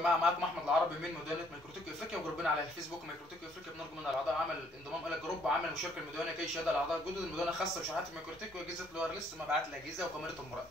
جماعة معاكم أحمد العربي من مدونه MikroTik إفريقيا و group نا على الفيسبوك MikroTik إفريقيا بنرجو من الأعضاء. عمل انضمام إلى ال group وعمل مشاركة المدونه كي يشهد الأعضاء الجدد المدونه خاصة بشروحات ال MikroTik واجهزه ال wireless مبيعات الأجهزة وكاميرا المراقبه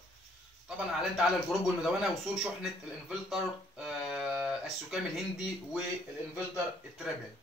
طبعا أعلنت على ال group والمدونة وصول شحنة الإنفلتر آه ال Su-Kam الهندي وال inverter ال Triple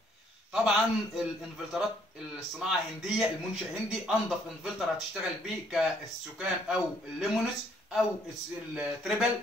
طبعا الإنفلترات الصناعة هنديه المنشأ هندي انضف إنفلتر هتشتغل بيه كال Su-Kam أو ال Luminous أو ال Triple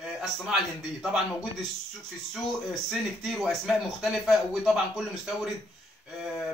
الصناعة الهندية. طبعا موجود في السوق الصين كتير وأسماء مختلفة وطبعا كل مستورد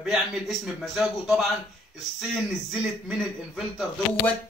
بيعمل اسم بمزاجه. طبعا الصين نزلت من الإنفلتر دوت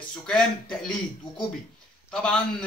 Su-Kam تقليد و copy. طبعا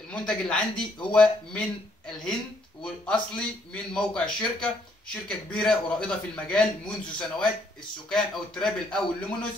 المنتج اللي عندي هو من الهند وأصلي من موقع الشركة شركة كبيرة ورائدة في المجال منذ سنوات. ال Su-Kam أو ال Triple أو ال Luminous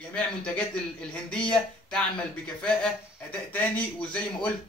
جميع منتجات الهندية تعمل بكفاءة أداء تاني وزي ما قلت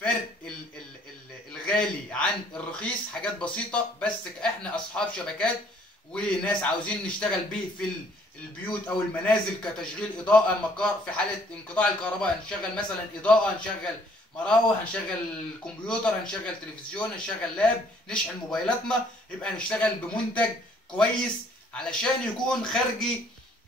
فرق ال ال ال الغالي عن الرخيص حاجات بسيطة بس إحنا أصحاب شبكات وناس عاوزين نشتغل بيه في البيوت أو المنازل كتشغيل إضاءة مكار في حالة انقطاع الكهرباء هنشغل مثلا إضاءة هنشغل مراوح هنشغل كمبيوتر هنشغل تلفزيون هنشغل لاب نشحن موبايلاتنا يبقى نشتغل بمنتج كويس علشان يكون خارجي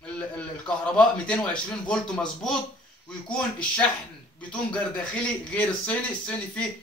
الكهرباء 220 فولت مظبوط ويكون الشحن بتنجر داخلي غير الصيني. الصيني فيه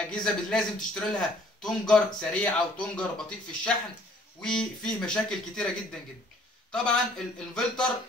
أجهزة لازم تشتري لها تنجر سريع أو تنجر بطيء في الشحن وفيه مشاكل كتيرة جدا جدا. طبعا الانفلتر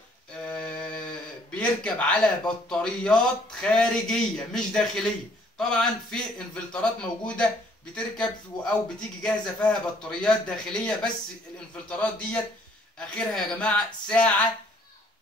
بيركب على بطاريات خارجية مش داخلية. طبعا في انفلترات موجودة بتركب أو بتيجي جاهزة فيها بطاريات داخلية بس الانفلترات ديت آخرها يا جماعة ساعة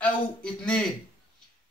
أو اتنين.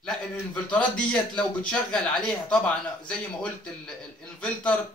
لا الانفلترات ديت لو بتشغل عليها طبعا زي ما قلت الانفلتر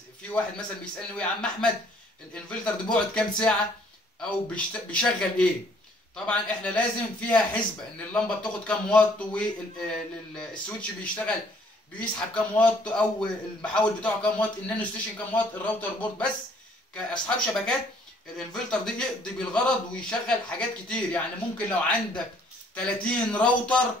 في واحد مثلا بيسألني يا عم أحمد الانفلتر ده بيقعد كام ساعة؟ أو بيشغل إيه؟ طبعا إحنا لازم فيها حسبة إن اللمبة بتاخد كام واط وال switch بيشتغل بيسحب كام واط أو المحول بتاعه كام واط ال NanoStation كام واط ال RouterBoard بس كأصحاب شبكات الانفلتر ده يقضي بالغرض ويشغل حاجات كتير. يعني ممكن لو عندك 30 راوتر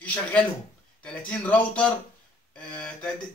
يشغلهم. 30 router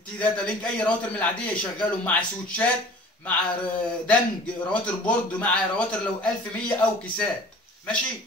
TE Data Link أي راوتر من العادية يشغلهم. مع switch ات مع دمج RouterBoard مع رواتر لو 1100 أو case ات. ماشي؟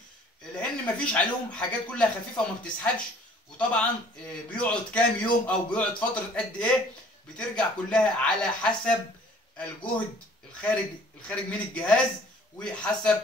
لأن مفيش عليهم حاجات كلها خفيفة وما بتسحبش. وطبعا بيقعد كام يوم أو بيقعد فترة قد إيه بترجع كلها على حسب الجهد الخارج الخارج من الجهاز وحسب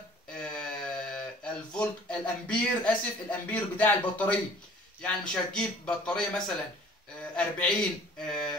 الفولت الأمبير آسف الأمبير بتاع البطارية. يعني مش هتجيب بطارية مثلا 40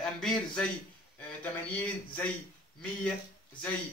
أمبير زي 80 زي 100 زي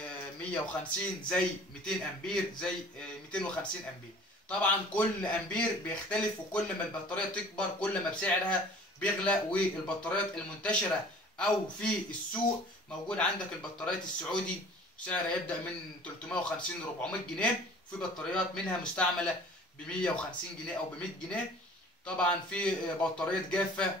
150 زي 200 أمبير زي 250 أمبير. طبعا كل أمبير بيختلف وكل ما البطارية تكبر كل ما بسعرها بيغلى والبطاريات المنتشرة أو في السوق موجود عندك البطاريات السعودي سعرها يبدا من 350 400 جنيه في بطاريات منها مستعملة ب 150 جنيه أو ب 100 جنيه. طبعا في بطاريات جافة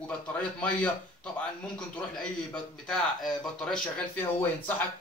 وبطاريات مية. طبعا ممكن تروح لأي بتاع بطارية شغال فيها هو ينصحك.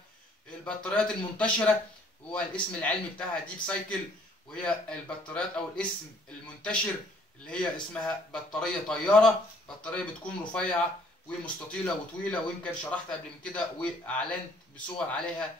البطاريات المنتشرة هو الاسم العلمي بتاعها deep cycle وهي البطاريات أو الاسم المنتشر اللي هي اسمها بطارية طيارة. بطارية بتكون رفيعة ومستطيلة وطويلة ويمكن شرحت قبل من كده وأعلنت بصور عليها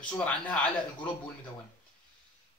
بصور عنها على ال group والمدونة.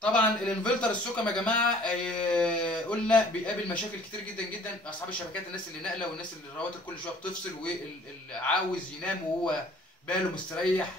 طبعا ال inverter ال Su-Kam يا جماعة آه قلنا بيقابل مشاكل كتير جدا جدا. أصحاب الشبكات الناس اللي ناقلة والناس اللي الراوتر كل شوية بتفصل واللي عاوز ينام وهو باله مستريح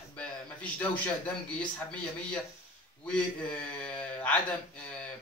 مفيش دوشة دمج يسحب 100 100 وعدم آه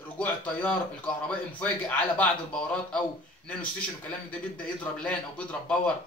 رجوع التيار الكهربائي مفاجئ على بعض ال power ات أو NanoStation والكلام ده بيبدأ يضرب لأن أو بيضرب power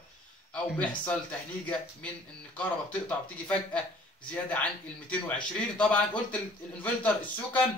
أو بيحصل تهنيجة من إن الكهرباء بتقطع وبتيجي فجأة زيادة عن ال 220 طبعا قلت ال inverter ال Su-Kam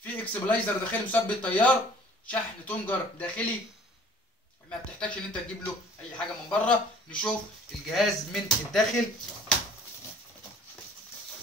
في stabilizer داخلي مثبت تيار شحن تنجر داخلي. ما بتحتاجش إن أنت تجيب له أي حاجة من بره. نشوف الجهاز من الداخل.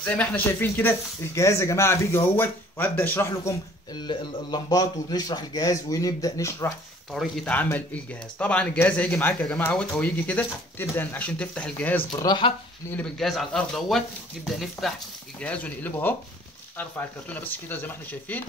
زي ما إحنا شايفين كده الجهاز يا جماعة بيجي اهوت وهبدأ أشرح لكم اللمبات ونشرح الجهاز ونبدأ نشرح طريقة عمل الجهاز. طبعا الجهاز هيجي معاك يا جماعة اهوت أو يجي كده تبدأ عشان تفتح الجهاز بالراحة نقلب الجهاز على الأرض اهوت نبدأ نفتح الجهاز ونقلبه اهو. أرفع الكرتونة بس كده زي ما إحنا شايفين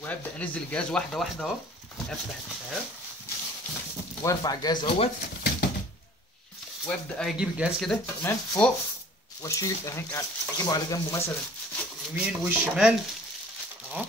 وهبدأ أنزل الجهاز واحدة واحدة اهو. أفتح اهو وأرفع الجهاز اهوت وأبدأ أجيب الجهاز كده تمام فوق. واشيل اجيبه على جنبه مثلا. اليمين والشمال. أهو.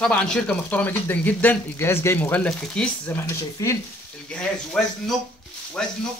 طبعا شركة محترمة جدا جدا. الجهاز جاي مغلف في كيس زي ما إحنا شايفين. الجهاز وزنه وزنه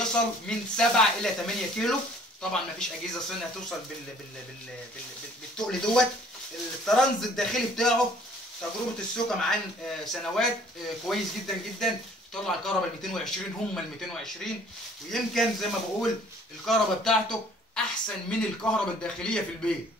يصل من 7 إلى 8 كيلو. طبعا ما فيش أجهزة صينية هتوصل بال بال بال بال بالتقل دوت. الترانز الداخلي بتاعه تجربة السوكه عن سنوات كويس جدا جدا. طلع الكهرباء ال 220 هم ال 220 ويمكن زي ما بقول الكهرباء بتاعته أحسن من الكهرباء الداخلية في البيت.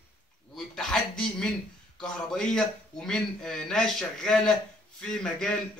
وبتحدي من كهربائية ومن ناس شغالة في مجال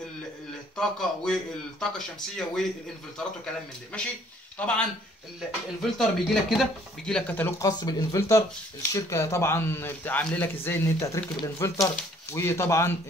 الطاقة والطاقة الشمسية والإنفلترات وكلام من ده. ماشي؟ طبعا الانفلتر بيجي لك كده بيجي لك كتالوج خاص بالانفلتر. الشركة طبعا عاملة لك إزاي إن أنت هتركب الانفلتر وطبعا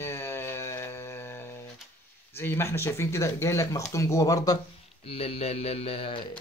زي ما إحنا شايفين كده جاي لك مختوم جوه برضك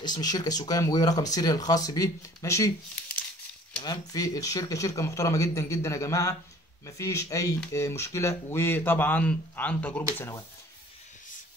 اسم الشركة Su-Kam ورقم ال serial الخاص بيه. ماشي؟ تمام؟ في الشركة شركة محترمة جدا جدا يا جماعة. مفيش أي مشكلة وطبعا عن تجربة سنوات.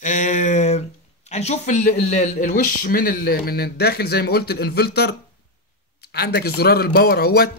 آه هنشوف ال ال ال الوش من من الداخل زي ما قلت الانفلتر. عندك الزرار ال power اهوت.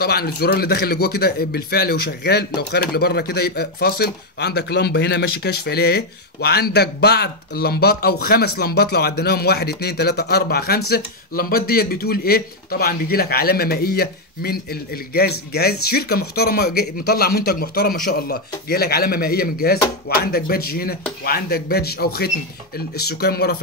طبعا الزرار اللي داخل لجوه كده بالفعل وشغال. لو خارج لبره كده يبقى فاصل. وعندك لمبة هنا ماشي كشف عليها اهي. وعندك بعض اللمبات أو خمس لمبات لو عديناهم. واحد اتنين تلاتة أربعة خمسة. اللمبات ديت بتقول إيه؟ طبعا بيجي لك علامة مائية من الجهاز. جهاز شركة محترمة مطلع منتج محترم ما شاء الله. جاي لك علامة مائية من الجهاز. وعندك badge هنا. وعندك badge أو ختم. ال Su-Kam ورا في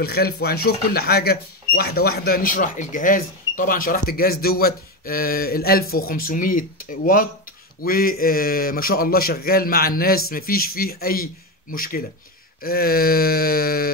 الخلف. وهنشوف كل حاجة. واحدة واحدة نشرح الجهاز. طبعا شرحت الجهاز دوت. ال 1500 واط وما شاء الله شغال مع الناس مفيش فيه أي مشكلة.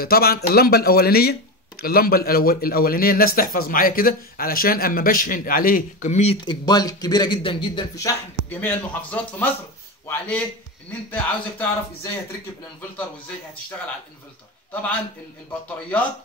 طبعا اللمبة الأولانية اللمبة الأولانية الناس تحفظ معايا كده علشان أما بشحن عليه كمية إقبال كبيرة جدا جدا في شحن جميع المحافظات في مصر وعليه إن أنت عاوزك تعرف إزاي هتركب الإنفلتر وإزاي هتشتغل على الإنفلتر. طبعا البطاريات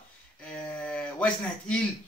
وزنها تقيل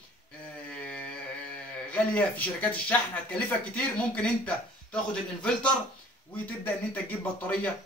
غالية في شركات الشحن هتكلفك كتير. ممكن انت تاخد الانفلتر وتبدأ إن انت تجيب بطارية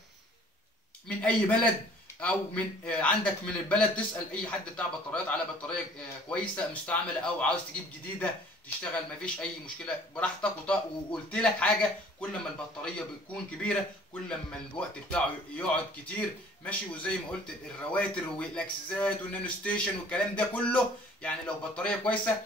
من أي بلد أو من عندك من البلد تسأل أي حد بتاع بطاريات على بطارية كويسة مستعمله أو عاوز تجيب جديدة تشتغل مفيش أي مشكلة. براحتك وقلت لك حاجة كل ما البطارية بتكون كبيرة كل ما الوقت بتاعه يقعد كتير. ماشي وزي ما قلت الرواتر والأكسسات والنانو ستيشن والكلام ده كله يعني لو بطارية كويسة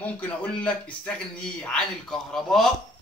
ممكن أقول لك استغني عن الكهرباء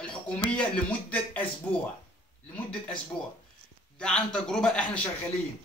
الحكومية لمدة أسبوع. لمدة أسبوع. ده عن تجربة إحنا شغالين.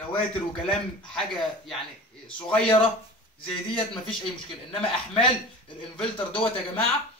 رواتر وكلام حاجة يعني صغيرة زي ديت مفيش أي مشكلة. إنما أحمال الإنفلتر دوت يا جماعة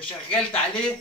شغلت عليه.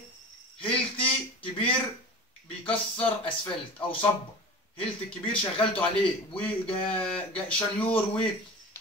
Hilti كبير بيكسر أسفلت أو صبه Hilti كبير شغلته عليه. وشنيور و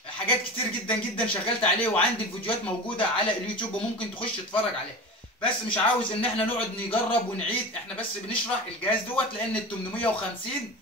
حاجات كتير جدا جدا شغلت عليه وعندي الفيديوهات موجودة على اليوتيوب وممكن تخش تتفرج عليها. بس مش عاوز إن إحنا نقعد نجرب ونعيد. إحنا بس بنشرح الجهاز دوت لأن ال 850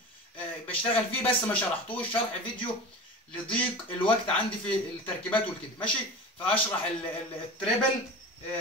بشتغل فيه بس ما شرحتوش. شرح فيديو لضيق الوقت عندي في التركيبات والكده. ماشي؟ فاشرح ال Triple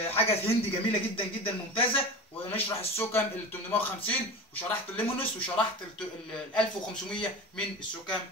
حاجة هندي جميلة جدا جدا ممتازة. ونشرح ال Su-Kam ال 850 وشرحت ال Luminous وشرحت ال 1500 من ال Su-Kam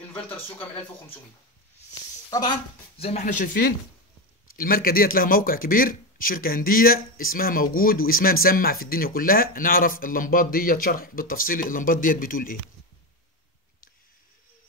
ال inverter ال Su-Kam ال 1500 طبعا زي ما إحنا شايفين الماركة ديت لها موقع كبير شركة هندية اسمها موجود واسمها مسمع في الدنيا كلها. نعرف اللمبات ديت شرح بالتفصيل اللمبات ديت بتقول إيه.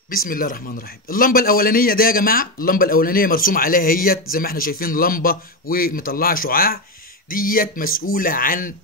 بسم الله الرحمن الرحيم. اللمبة الأولانية دي يا جماعة اللمبة الأولانية مرسوم عليها هيت زي ما إحنا شايفين لمبة ومطلعة شعاع. ديت مسؤولة عن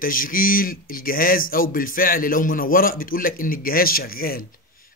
تشغيل الجهاز أو بالفعل لو منورة بتقول لك إن الجهاز شغال.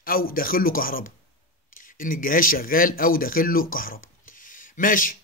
أو داخل له كهرباء. إن الجهاز شغال أو داخل له كهرباء. ماشي.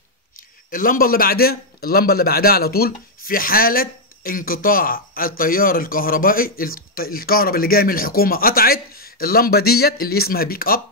اللمبة اللي بعدها اللمبة اللي بعدها على طول في حالة انقطاع التيار الكهربائي الكهرباء اللي جاية من الحكومة قطعت اللمبة ديت اللي اسمها بيك اب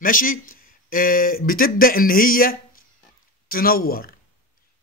ماشي. آه بتبدأ إن هي تنور.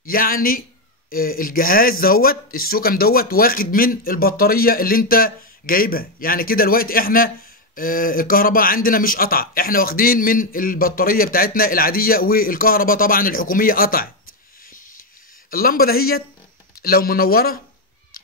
يعني آه الجهاز دوت السوكم دوت واخد من البطارية اللي أنت جايبها. يعني كده الوقت إحنا الكهرباء عندنا مش قطع. إحنا واخدين من البطارية بتاعتنا العادية والكهرباء طبعا الحكومية قطعت. اللمبة دهيت لو منورة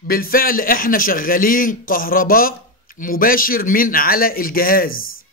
بالفعل إحنا شغالين كهرباء مباشر من على الجهاز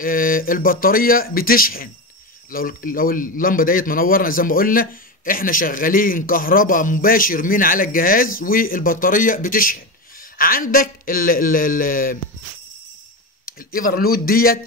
والبطارية بتشحن. لو لو اللمبة ديت منورة زي ما قلنا إحنا شغالين كهرباء مباشر من على الجهاز والبطارية بتشحن. عندك ال ال ال ال overload ديت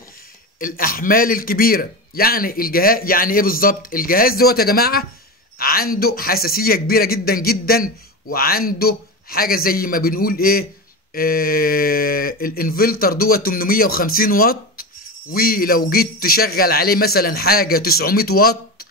الاحمال الكبيرة. يعني الجهاز يعني إيه بالظبط؟ الجهاز دوت يا جماعة عنده حساسية كبيرة جدا جدا وعنده حاجة زي ما بنقول إيه آه الانفلتر دوت 850 واط ولو جيت تشغل عليه مثلا حاجة 900 واط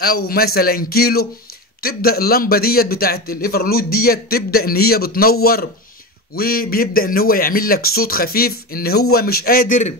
أو مثلا كيلو تبدا اللمبة ديت بتاعت ال overload ديت تبدأ إن هي بتنور وبيبدأ إن هو يعمل لك صوت خفيف إن هو مش قادر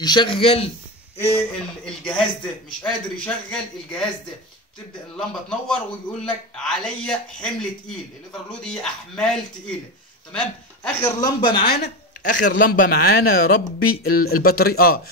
يشغل إيه الجهاز ده مش قادر يشغل الجهاز ده. تبدأ اللمبة تنور ويقول لك عليا حمل تقيل ال overload هي أحمال تقيلة. تمام؟ آخر لمبة معانا آخر لمبة معانا يا ربي البطارية آه,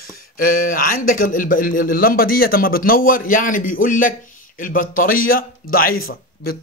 آه عندك اللمبة دي لما بتنور يعني بيقول لك البطارية ضعيفة.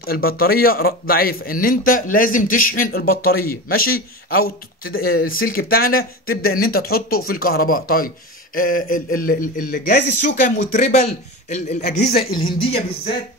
البطارية ضعيفة. إن أنت لازم تشحن البطارية ماشي؟ أو السلك بتاعنا تبدأ إن أنت تحطه في الكهرباء. طيب الجهاز السوكم وتريبل الأجهزة الهندية بالذات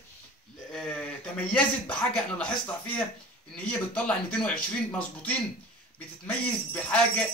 تميزت بحاجة أنا لاحظتها فيها إن هي بتطلع 220 مظبوطين بتتميز بحاجة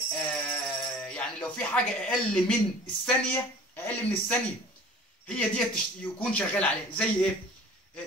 يعني لو في حاجة أقل من الثانية أقل من الثانية هي دي يكون شغال عليها. زي إيه؟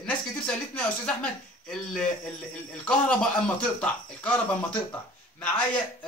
ناس كتير سألتني يا أستاذ أحمد ال ال ال الكهرباء أما تقطع الكهرباء أما تقطع معايا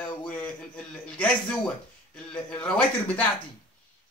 الجهاز دوت الرواتر بتاعتي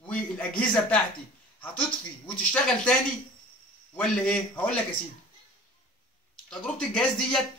والأجهزة بتاعتي هتطفي وتشتغل تاني ولا إيه؟ هقول لك يا سيدي. تجربة الجهاز ديت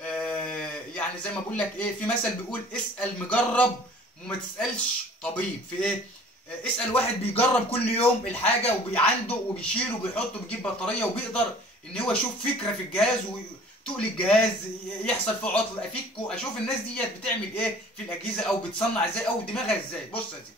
آه يعني زي ما بقول لك إيه في مثل بيقول اسأل مجرب وما تسألش طبيب في إيه؟ اسأل واحد بيجرب كل يوم الحاجة وعنده وبيشيل وبيحط وبيجيب بطارية وبيقدر إن هو يشوف فكرة في الجهاز وتقل الجهاز يحصل فيه عطل أفكه أشوف الناس ديت بتعمل إيه في الأجهزة أو بتصنع إزاي أو دماغها إزاي. بص يا سيدي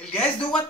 الجهاز دوت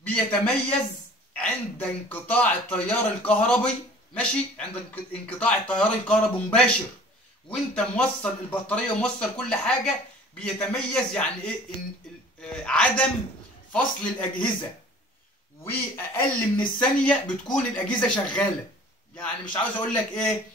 بيتميز عند انقطاع التيار الكهربي ماشي؟ عند انقطاع التيار الكهربي مباشر. وأنت موصل البطارية وموصل كل حاجة بيتميز يعني إيه؟ إن عدم فصل الأجهزة. وأقل من الثانية بتكون الأجهزة شغالة. يعني مش عاوز أقول لك إيه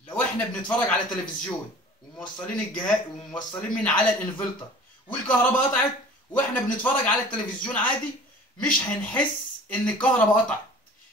لو إحنا بنتفرج على تلفزيون وموصلين الجهاز وموصلين من على الإنفلتر والكهرباء قطعت وإحنا بنتفرج على التلفزيون عادي مش هنحس إن الكهرباء قطعت.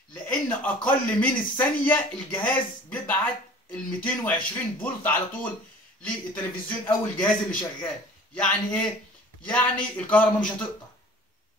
لأن أقل من الثانية الجهاز بيبعت ال 220 فولت على طول للتلفزيون أو الجهاز اللي شغال. يعني إيه؟ يعني الكهرباء مش هتقطع.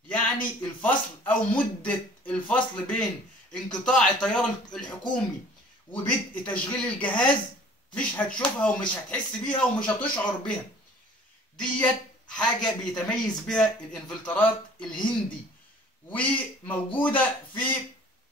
يعني الفصل أو مدة الفصل بين انقطاع التيار الحكومي وبدء تشغيل الجهاز مش هتشوفها ومش هتحس بيها ومش هتشعر بيها. ديت حاجة بيتميز بها الانفلترات الهندي وموجودة في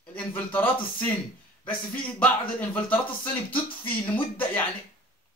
الانفرترات الصيني. بس في بعض الانفرترات الصيني بتطفي لمدة يعني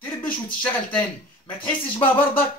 تربش وتشتغل تاني. ما تحسش بها برضك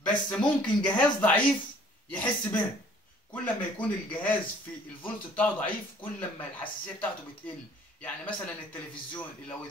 بس ممكن جهاز ضعيف يحس بها. كل ما يكون الجهاز في الفولت بتاعه ضعيف كل ما الحساسية بتاعته بتقل. يعني مثلا التلفزيون لو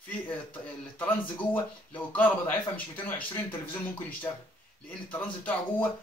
في ال trans جوه لو الكهرباء ضعيفة مش 220 التلفزيون ممكن يشتغل. لأن ال trans بتاعه جوه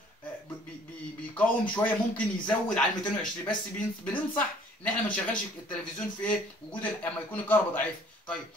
بيقاوم شوية ممكن يزود على 220 بس بننصح إن إحنا ما نشغلش التلفزيون في إيه؟ وجود أما يكون الكهرباء ضعيفه طيب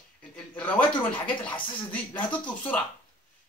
الراوتر والحاجات الحساسة دي لا هتطفي بسرعة.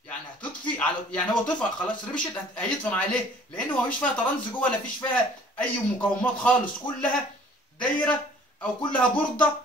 يعني هتطفي على يعني هو طفى خلاص ربشت هيطفى معاه ليه؟ لأن هو مفيش فيها trans جوه لا فيش فيها أي مقاومات خالص كلها دايرة أو كلها بورده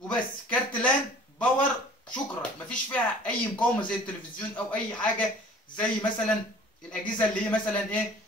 وبس. كارت لأن power شكرا. مفيش فيها أي مقاومة زي التلفزيون أو أي حاجة زي مثلا الأجهزة اللي هي مثلا إيه؟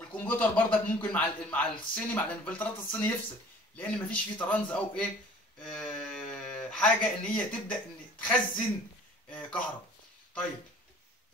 الكمبيوتر برضك ممكن مع مع الصيني مع الانفرترات الصيني يفصل. لأن مفيش فيه trans أو إيه؟ آه حاجة إن هي تبدأ إن تخزن آه كهرباء. طيب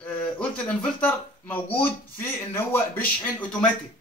آه قلت الانفلتر موجود في إن هو بيشحن أوتوماتيك.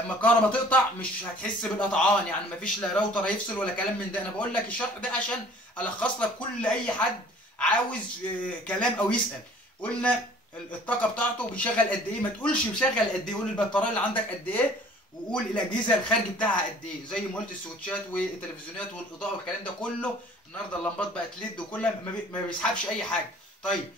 اما الكهرباء تقطع مش هتحس بالقطعان يعني مفيش لا راوتر هيفصل ولا كلام من ده. أنا بقول لك الشرح ده عشان ألخص لك كل أي حد عاوز كلام أو يسأل. قلنا الطاقة بتاعته بيشغل قد إيه؟ ما تقولش بيشغل قد إيه قول البطارية اللي عندك قد إيه. وقول الأجهزة الخارجي بتاعها قد إيه. زي ما قلت السويتشات والتلفزيونات والإضاءة والكلام ده كله. النهارده اللمبات بقت ليد وكلها ما, بي... ما بيسحبش أي حاجة. طيب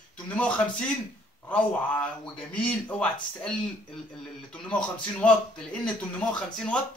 850 روعة وجميل. اوعى تستقل ال 850 واط لأن ال 850 واط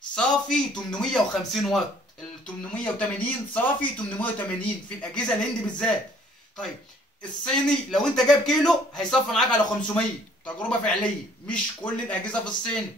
صافي 850 واط. ال 880 صافي 880 في الأجهزة الهندي بالذات. طيب الصيني لو أنت جايب كيلو هيصفي معاك على 500 تجربة فعلية مش كل الأجهزة في الصيني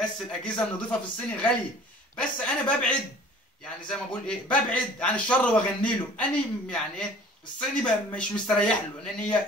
بس الأجهزة النظيفة في الصيني غالية. بس أنا ببعد يعني زي ما بقول إيه ببعد عن الشر وأغني له. أنا يعني إيه الصيني بقى مش مستريح له لأن هي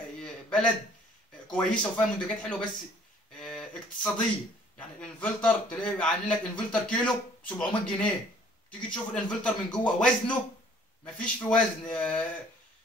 بلد كويسة وفيها منتجات حلوة بس اقتصادية. يعني الإنفلتر تلاقي عاملين لك إنفلتر كيلو 700 جنيه. تيجي تشوف الإنفلتر من جوه وزنه مفيش في وزن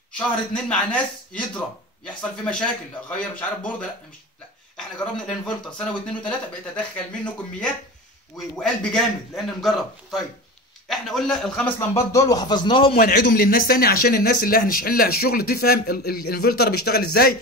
شهر اتنين مع ناس يضرب يحصل فيه مشاكل غير مش عارف بورده لا مش إحنا جربنا الانفلتر سنة واثنين وثلاثه بقيت ادخل منه كميات وقلب جامد لأن مجرب. طيب إحنا قلنا الخمس لمبات دول وحفظناهم وهنعيدهم للناس تاني عشان الناس اللي هنشحن لها الشغل تفهم الانفلتر بيشتغل إزاي.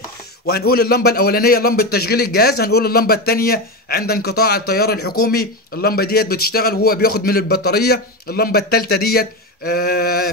وهنقول اللمبة الأولانية لمبة تشغيل الجهاز. هنقول اللمبة الثانية عند انقطاع التيار الحكومي اللمبة ديت بتشتغل وهو بياخد من البطارية. اللمبة الثالثه ديت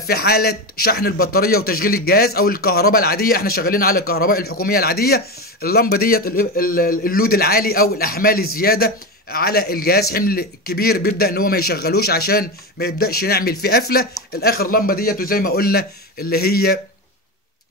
في حالة شحن البطارية وتشغيل الجهاز أو الكهرباء العادية. إحنا شغالين على الكهرباء الحكومية العادية. اللمبة ديت اللود العالي أو الأحمال الزيادة على الجهاز. حمل كبير بيبدأ إن هو ما يشغلوش عشان ما يبدأش نعمل فيه قفلة. الآخر لمبة ديت وزي ما قلنا اللي هي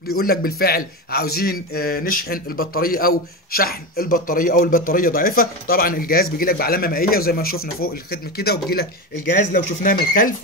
بيقول لك بالفعل عاوزين نشحن البطارية أو شحن البطارية أو البطارية ضعيفة. طبعا الجهاز بيجي لك بعلامة مائية وزي ما شفنا فوق الختم كده وبيجي لك الجهاز لو شفناه من الخلف.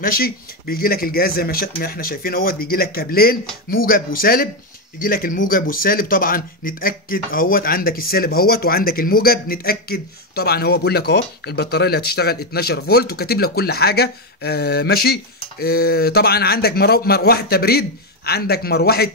ماشي؟ بيجي لك الجهاز زي ما, شا... ما إحنا شايفين اهوت بيجي لك كابلين موجب وسالب. يجي لك الموجب والسالب طبعا نتأكد اهوت عندك السالب اهوت وعندك الموجب. نتأكد طبعا هو بيقول لك اهو البطارية اللي هتشتغل 12 فولت وكاتب لك كل حاجة. آه ماشي؟ آه طبعا عندك مرو... مروحه تبريد. عندك مروحه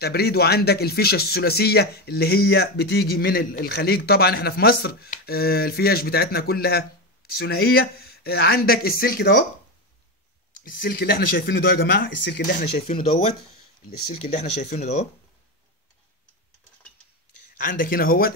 تبريد وعندك الفيشة الثلاثية اللي هي بتيجي من الخليج. طبعا إحنا في مصر آه الفيش بتاعتنا كلها ثنائية. آه عندك السلك ده اهو. السلك اللي إحنا شايفينه ده يا جماعة السلك اللي إحنا شايفينه دوت السلك اللي إحنا شايفينه ده عندك هنا اهوت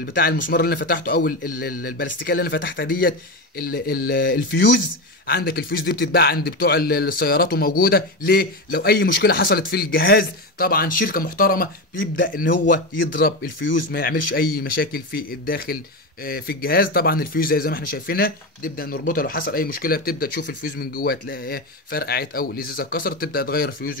بتاع المسمار اللي أنا فتحته أو البلاستيكية اللي أنا فتحتها ديت الفيوز. عندك الفيوز دي بتتباع عند بتوع السيارات وموجودة. ليه؟ لو أي مشكلة حصلت في الجهاز طبعا شركة محترمة بيبدأ إن هو يضرب الفيوز ما يعملش أي مشاكل في الداخل. في الجهاز. طبعا الفيوز زي ما إحنا شايفينها نبدا نربطها لو حصل أي مشكلة بتبدأ تشوف الفيوز من جوه تلاقيها فرقعت أو الإزازة اتكسرت تبدأ تغير الفيوز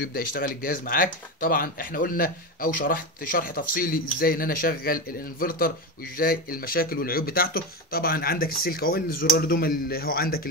ويبدأ يشتغل الجهاز معاك. طبعا إحنا قلنا أو شرحت شرح تفصيلي إزاي إن أنا أشغل الإنفرتر وإزاي المشاكل والعيوب بتاعته. طبعا عندك السلك اهو الزرار دوم اللي هو عندك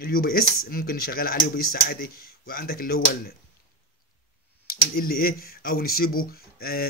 ال USB ممكن نشغل عليه USB عادي وعندك اللي هو ال إيه أو نسيبه. آه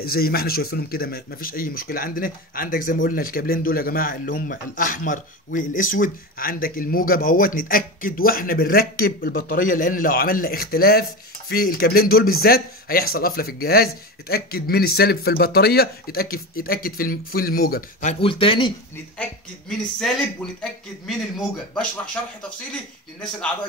زي ما إحنا شايفينهم كده ما فيش أي مشكلة. عندنا عندك زي ما قلنا الكابلين دول يا جماعة اللي هم الأحمر والأسود. عندك الموجب أهوت نتأكد وإحنا بنركب البطارية لأن لو عملنا اختلاف في الكابلين دول بالذات هيحصل قفلة في الجهاز. اتأكد من السالب في البطارية اتأكد اتأكد في في الموجب. هنقول تاني نتأكد من السالب ونتأكد من الموجب. بشرح شرح تفصيلي للناس الأعضاء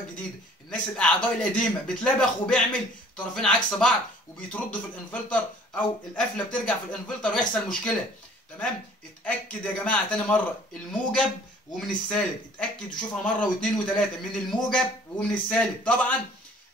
الجديدة. الناس الأعضاء القديمة بتلبخ وبيعمل طرفين عكس بعض وبيترد في الإنفلتر أو القفلة بترجع في الإنفلتر ويحصل مشكلة. تمام؟ اتأكد يا جماعة تاني مرة الموجب ومن السالب. اتأكد وشوفها مرة واثنين وثلاثه من الموجب ومن السالب. طبعا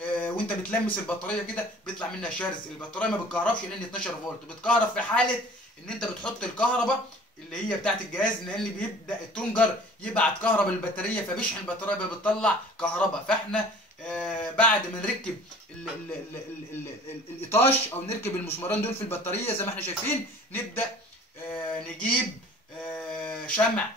آه وانت بتلمس البطارية كده بيطلع منها شرز البطارية ما بتكهربش لأن 12 فولت. بتكهرب في حالة إن أنت بتحط الكهرباء اللي هي بتاعت الجهاز لأن اللي بيبدأ التونجر يبعت كهرباء للبطارية فبيشحن البطارية بتطلع كهرباء. فإحنا آه بعد ما نركب ال ال ال ال ال ال الإطاش أو نركب المسمارين دول في البطارية زي ما إحنا شايفين نبدأ آه نجيب آه شمع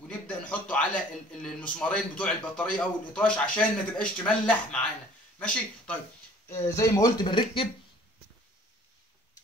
ونبدأ نحطه على المسمارين بتوع البطارية أو الإطاش عشان ما تبقاش تملح معانا. ماشي؟ طيب زي ما قلت بنركب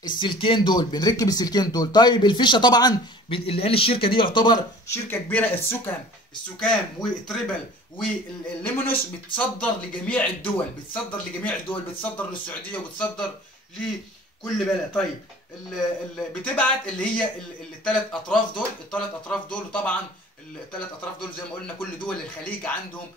السلكين دول بنركب السلكين دول. طيب الفيشة طبعا لأن الشركة دي يعتبر شركة كبيرة السكم السكام والتريبل والليمونوس بتصدر لجميع الدول بتصدر لجميع الدول بتصدر للسعودية وبتصدر لكل بلد. طيب ال ال بتبعت اللي هي الثلاث أطراف دول. الثلاث أطراف دول طبعا الثلاث أطراف دول زي ما قلنا كل دول الخليج عندهم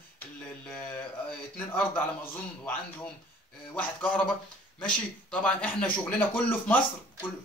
اثنين أرض على ما أظن وعندهم واحد كهرباء. ماشي؟ طبعا إحنا شغلنا كله في مصر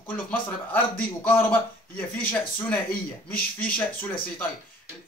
كله في مصر أرضي وكهرباء هي فيشه ثنائية مش فيشه ثلاثيه طيب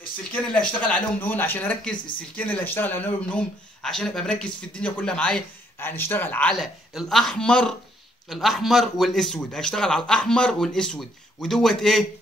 السلكين اللي هشتغل عليهم نون عشان أركز السلكين اللي هشتغل عليهم نون عشان أبقى مركز في الدنيا كلها معايا هنشتغل على الأحمر الأحمر والأسود. هشتغل على الأحمر والأسود. ودوت إيه؟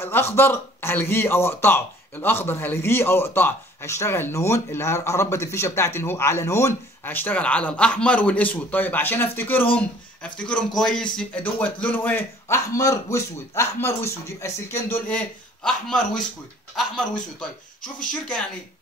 الأخضر هلغيه أو أقطعه. الأخضر هلغيه أو اقطعه هشتغل نهون اللي هربط الفيشة بتاعتي نهو على نهون هشتغل على الأحمر والأسود. طيب عشان أفتكرهم أفتكرهم كويس يبقى دوت لونه إيه؟ أحمر وأسود. أحمر وأسود. يبقى السلكين دول إيه؟ أحمر وأسود. أحمر وأسود. طيب شوف الشركة يعني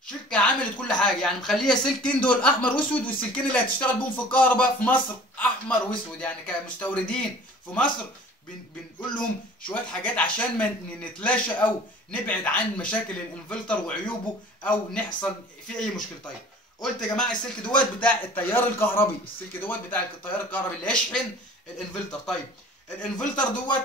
شركة عملت كل حاجة. يعني مخليه سلكين دول أحمر وأسود والسلكين اللي هتشتغل بهم في الكهرباء في مصر أحمر وأسود. يعني كمستوردين في مصر. بن بنقول لهم شوية حاجات عشان ما نتلاشى أو نبعد عن مشاكل الإنفلتر وعيوبه أو نحصل في أي مشكلة. طيب قلت يا جماعة السلك دوت بتاع التيار الكهربي السلك دوت بتاع التيار الكهربي اللي يشحن الإنفلتر. طيب الإنفلتر دوت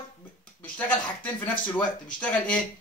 بيشتغل حاجتين في نفس الوقت. بيشتغل إيه؟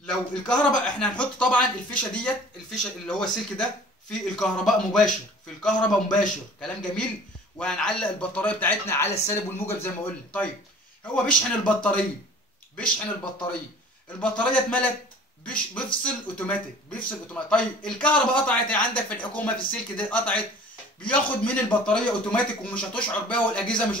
لو الكهرباء إحنا هنحط طبعا الفيشة ديت الفيشة اللي هو السلك ده في الكهرباء مباشر في الكهرباء مباشر. كلام جميل. وهنعلق البطارية بتاعتنا على السالب والموجب زي ما قلنا. طيب هو بيشحن البطارية. بيشحن البطارية. البطارية اتملت بيش بيفصل أوتوماتيك. بيفصل أوتوماتيك. طيب الكهرباء قطعت عندك في الحكومة في السلك ده قطعت. بياخد من البطارية أوتوماتيك ومش هتشعر بيها والأجهزة مش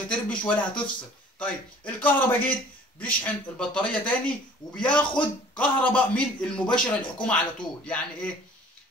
هتربش ولا هتفصل. طيب الكهرباء جيت بيشحن البطارية تاني وبياخد كهرباء من المباشره الحكومة على طول. يعني إيه؟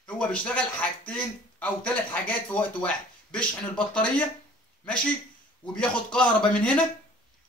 هو بيشتغل حاجتين أو ثلاث حاجات في وقت واحد. بيشحن البطارية ماشي؟ وبياخد كهرباء من هنا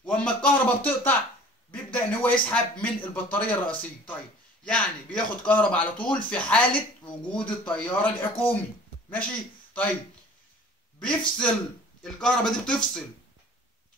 واما الكهرباء بتقطع بيبدأ إن هو يسحب من البطارية الرئيسية. طيب يعني بياخد كهرباء على طول في حالة وجود التيار الحكومي. ماشي؟ طيب بيفصل الكهرباء دي بتفصل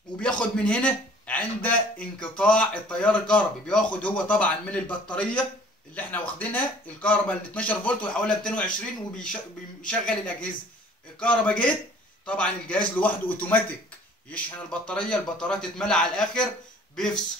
وبياخد من هنا عند انقطاع التيار الكهربي. بياخد هو طبعا من البطارية اللي إحنا واخدينها الكهرباء ال 12 فولت ويحولها 220 وبيشغل الأجهزة. الكهرباء جيت طبعا الجهاز لوحده أوتوماتيك يشحن البطارية البطارية تتملى على الآخر بيفصل.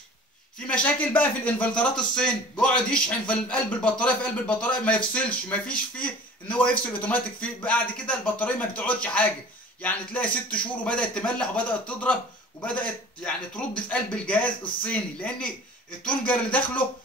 في مشاكل بقى في الانفلترات الصين بيقعد يشحن في قلب البطارية في قلب البطارية ما يفصلش ما فيش فيه إن هو يفصل أوتوماتيك. في بعد كده البطارية ما بتقعدش حاجة. يعني تلاقي ست شهور وبدأت تملح وبدأت تضرب وبدأت يعني ترد في قلب الجهاز الصيني لأن التونجر اللي داخله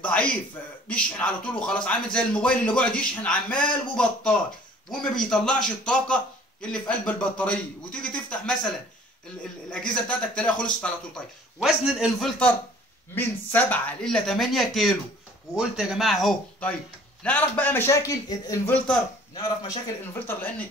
ضعيف بيشحن على طول وخلاص عامل زي الموبايل اللي بيقعد يشحن عمال وبطال وما بيطلعش الطاقة. اللي في قلب البطارية وتيجي تفتح مثلا ال ال الأجهزة بتاعتك تلاقيها خلصت على طول. طيب وزن الإنفلتر من 7 إلى 8 كيلو. وقلت يا جماعة أهو. طيب نعرف بقى مشاكل الإنفلتر. نعرف مشاكل الإنفلتر لأن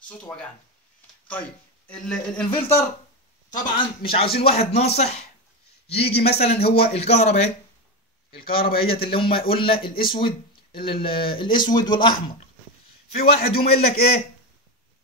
صوته وجعني. طيب الإنفلتر طبعا مش عاوزين واحد ناصح يجي مثلا هو الكهرباء اهي الكهرباء اهيت اللي هم قلنا الأسود الأسود والأحمر. في واحد يقوم قايل لك إيه؟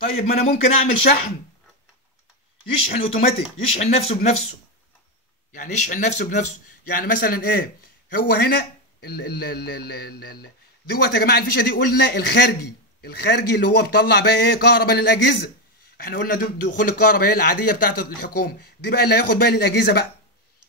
طيب ما أنا ممكن أعمل شحن. يشحن أوتوماتيك يشحن نفسه بنفسه. يعني يشحن نفسه بنفسه. يعني مثلا إيه هو هنا ال ال ال ال ال دوت يا جماعة الفيشة دي قلنا الخارجي. الخارجي اللي هو بيطلع بقى إيه كهرباء للأجهزة. إحنا قلنا دخول الكهرباء هي العادية بتاعه الحكومة. دي بقى اللي هياخد بقى للأجهزة بقى.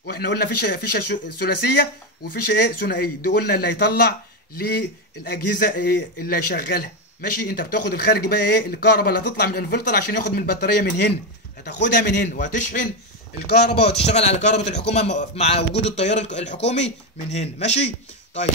وإحنا قلنا فيشة فيشة ثلاثية وفيشة إيه ثنائية. دي قلنا اللي هيطلع للأجهزة إيه اللي هيشغلها. ماشي؟ انت بتاخد الخارجي بقى إيه؟ الكهرباء اللي هتطلع من الانفلتر عشان ياخد من البطارية من هنا. هتاخدها من هنا وهتشحن الكهرباء وتشتغل على كهرباء الحكومة مع وجود التيار الحكومي من هنا. ماشي؟ طيب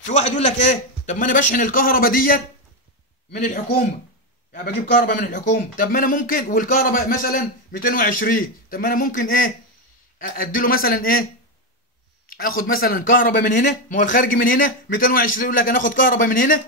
في واحد يقول لك إيه؟ طب ما أنا بشحن الكهرباء ديت من الحكومة. يعني بجيب كهرباء من الحكومة. طب ما أنا ممكن والكهرباء مثلا 220 طب ما أنا ممكن إيه؟ اديله مثلا إيه؟ اخد مثلا كهرباء من هنا. ما هو الخارجي من هنا 220 يقول لك أنا اخد كهرباء من هنا.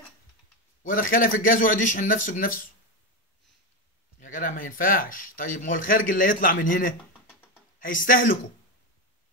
وادخلها في الجهاز ويقعد يشحن نفسه بنفسه. يا جدع ما ينفعش. طيب ما هو الخارج اللي هيطلع من هنا هيستهلكه.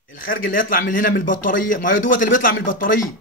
الخارج اللي هيطلع من هنا من البطارية ما هو دوت اللي بيطلع من البطارية.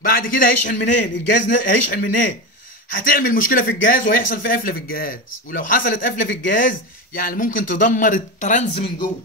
بعد كده هيشحن منين الجهاز هيشحن منين هتعمل مشكلة في الجهاز وهيحصل في قفلة في الجهاز. ولو حصلت قفلة في الجهاز يعني ممكن تدمر ال trans من جوه.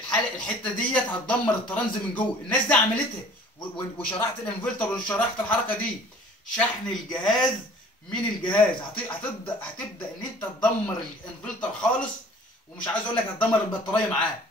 الحاله الحتة ديت هتدمر ال trans من جوه. الناس دي عملتها. وشرحت الانفلتر وشرحت الحركة دي. شحن الجهاز. من الجهاز؟ هتبدأ هتبدأ إن أنت تدمر الانفلتر خالص ومش عايز أقول لك هتدمر البطارية معاك.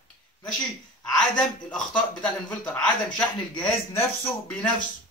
ماشي؟ عدم الأخطاء بتاع الانفلتر عدم شحن الجهاز نفسه بنفسه.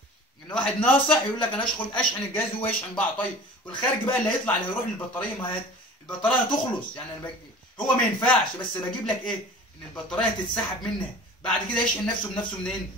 إن واحد ناصح يقول لك أنا أشحن أشحن الجهاز وهو يشحن بعض طيب والخارج بقى اللي هيطلع اللي هيروح للبطارية ما هي البطارية هتخلص. يعني أنا بج... هو ما ينفعش بس بجيب لك إيه؟ إن البطارية تتسحب منها بعد كده يشحن نفسه بنفسه منين؟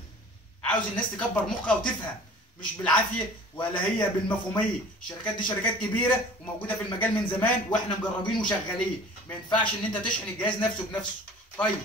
عاوز الناس تكبر مخها وتفهم. مش بالعافية ولا هي بالمفهومية. الشركات دي شركات كبيرة وموجودة في المجال من زمان وإحنا مجربين وشغالين. ما ينفعش إن أنت تشحن الجهاز نفسه بنفسه. طيب.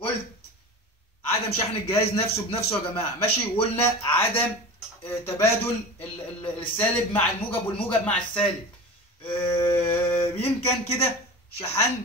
قلت عدم شحن الجهاز نفسه بنفسه يا جماعة. ماشي. وقلنا عدم آه، تبادل ال- ال- السالب مع الموجب والموجب مع السالب. آه، يمكن كده شحن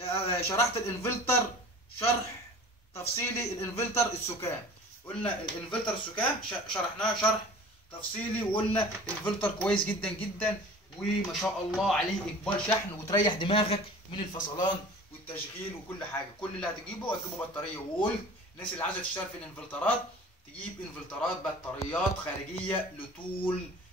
آه، شرحت الإنفلتر شرح تفصيلي الإنفلتر السكان. قلنا الانفلتر السكان ش- شرحناه شرح تفصيلي وقلنا الانفلتر كويس جدا جدا وما شاء الله عليه إقبال شحن وتريح دماغك من الفصلان والتشغيل وكل حاجة. كل اللي هتجيبه هتجيبه بطارية. وقلت الناس اللي عايزة تشتغل في الانفرترات تجيب انفرترات بطاريات خارجية لطول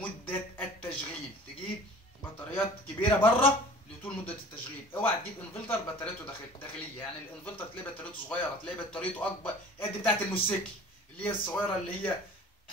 مدة التشغيل. تجيب بطاريات كبيرة برة لطول مدة التشغيل. اوعى تجيب انفرتر بطاريته داخل داخلية. يعني الانفرتر تلاقي بطاريته صغيرة تلاقي بطاريته أكبر. قد بتاعه الموتوسيكل اللي هي الصغيرة اللي هي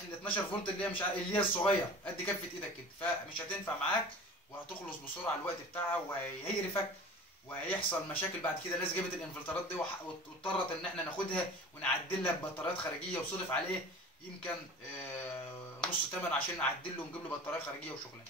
ال 12 فولت اللي هي مش اللي هي الصغير. قد كفة إيدك كده. فمش هتنفع معاك وهتخلص بسرعة الوقت بتاعها وهيقرفك وهيحصل مشاكل بعد كده. ناس جابت الانفرترات دي واضطرت إن إحنا ناخدها ونعدلها ببطاريات خارجية وصرف عليه يمكن آه، نص تمن عشان نعدل له ونجيب له بطارية خارجية وشغلانة.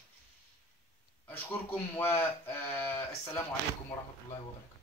أشكركم والسلام عليكم ورحمة الله وبركاته.